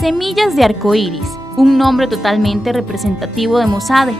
Semillas de arcoíris, un nombre totalmente representativo de Musade.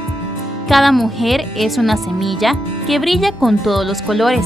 Cada mujer es una semilla que brilla con todos los colores.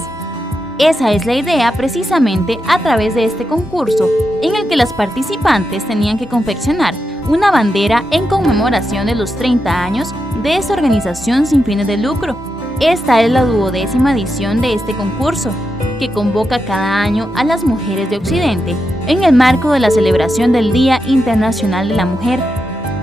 Esa es la idea precisamente a través de este concurso, en el que las participantes tenían que confeccionar una bandera en conmemoración de los 30 años de esta organización sin fines de lucro. Esta es la duodécima edición de este concurso, que convoca cada año a las mujeres de Occidente en el marco de la celebración del Día Internacional de la Mujer.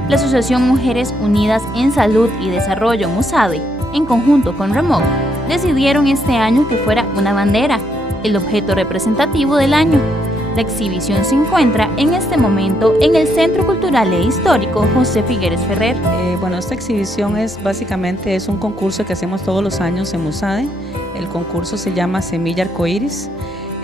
La Asociación Mujeres Unidas en Salud y Desarrollo MUSADE, en conjunto con REMOC, decidieron este año que fuera una bandera, el objeto representativo del año. La exhibición se encuentra en este momento en el Centro Cultural e Histórico José Figueres Ferrer. Eh, bueno, esta exhibición es básicamente es un concurso que hacemos todos los años en Musade. El concurso se llama Semilla Arcoiris.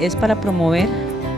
Es para promover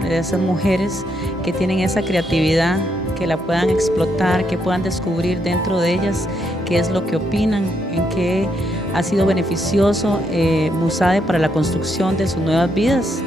a esas mujeres que tienen esa creatividad, que la puedan explotar, que puedan descubrir dentro de ellas qué es lo que opinan, en qué ha sido beneficioso eh, Musade para la construcción de sus nuevas vidas.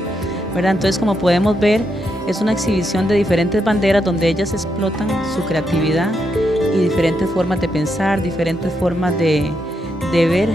Entonces, como podemos ver, es una exhibición de diferentes banderas donde ellas explotan su creatividad y diferentes formas de pensar, diferentes formas de, ver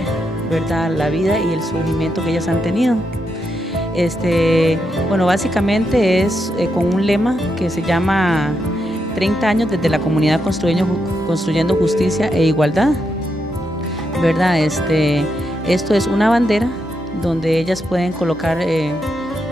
la vida y el surgimiento que ellas han tenido. Este, bueno, básicamente es eh, con un lema que se llama 30 años desde la comunidad construyendo, construyendo justicia e igualdad. ¿Verdad? Este, esto es una bandera donde ellas pueden colocar, eh,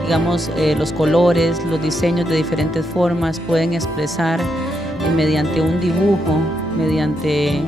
digamos, eh, los colores, los diseños de diferentes formas, pueden expresar mediante un dibujo, mediante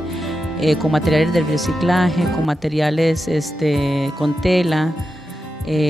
con materiales del reciclaje, con materiales este, con tela,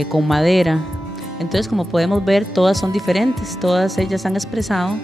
con madera. Entonces, como podemos ver, todas son diferentes, todas ellas han expresado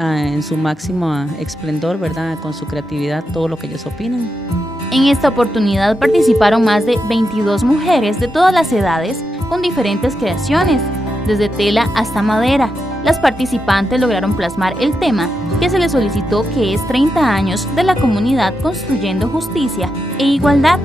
Ah, en su máximo esplendor, ¿verdad? Con su creatividad, todo lo que ellos opinan. En esta oportunidad participaron más de 22 mujeres de todas las edades con diferentes creaciones, desde tela hasta madera. Las participantes lograron plasmar el tema que se les solicitó que es 30 años de la comunidad construyendo justicia e igualdad.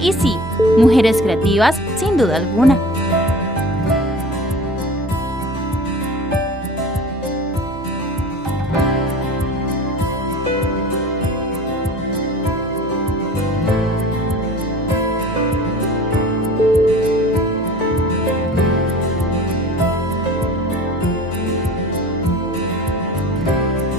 Y sí, mujeres creativas sin duda alguna.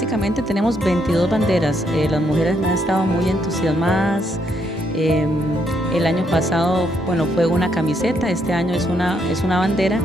Básicamente tenemos 22 banderas. Eh, las mujeres han estado muy entusiasmadas. Em, el año pasado, bueno, fue una camiseta, este año es una, es una bandera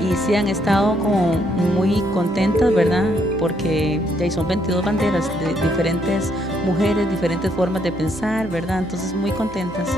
y sí han estado como muy contentas, ¿verdad? Porque ya son 22 banderas de diferentes mujeres, diferentes formas de pensar, ¿verdad? Entonces muy contentas.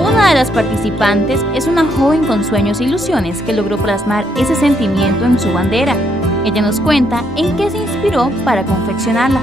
Una de las participantes es una joven con sueños e ilusiones que logró plasmar ese sentimiento en su bandera ella nos cuenta en qué se inspiró para confeccionarla.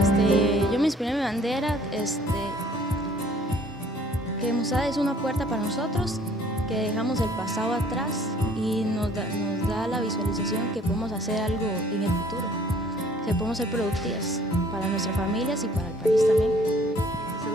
Este, yo me inspiré en mi bandera, este, que Musada es una puerta para nosotros, que dejamos el pasado atrás y nos da, nos da la visualización que podemos hacer algo en el futuro, que podemos ser productivas para nuestras familias y para el país también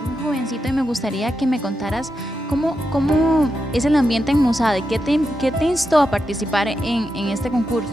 muy jovencito y me gustaría que me contaras cómo, cómo es el ambiente en Musade, qué te, qué te instó a participar en, en este concurso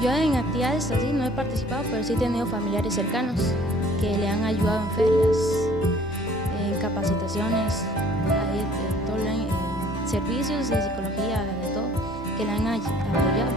yo en actividades así no he participado, pero sí he tenido familiares cercanos que le han ayudado en ferias, en capacitaciones, en servicios de psicología, de todo, que le han apoyado.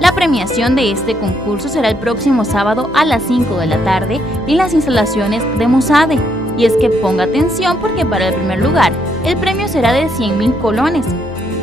La premiación de este concurso será el próximo sábado a las 5 de la tarde en las instalaciones de Musade. Y es que ponga atención porque para el primer lugar el premio será de 100 mil colones,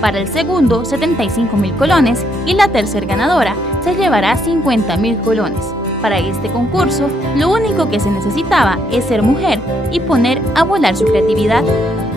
para el segundo 75 mil colones y la tercer ganadora se llevará 50 mil colones. Para este concurso, lo único que se necesitaba es ser mujer y poner a volar su creatividad.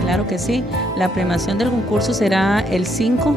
Claro que sí, la premiación del concurso será el 5,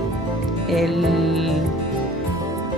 el,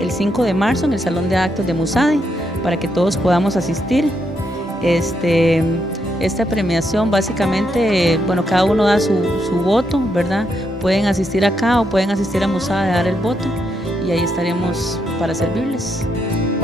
el 5 de marzo en el Salón de Actos de Musade, para que todos podamos asistir. Este, esta premiación básicamente, bueno, cada uno da su, su, voto, ¿verdad? Pueden asistir acá o pueden asistir a Musada a dar el voto y ahí estaremos para servirles.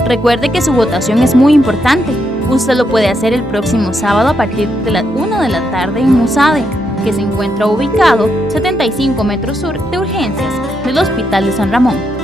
Recuerde que su votación es muy importante. Usted lo puede hacer el próximo sábado a partir de las 1 de la tarde en Musade, que se encuentra ubicado 75 metros sur de urgencias del Hospital de San Ramón.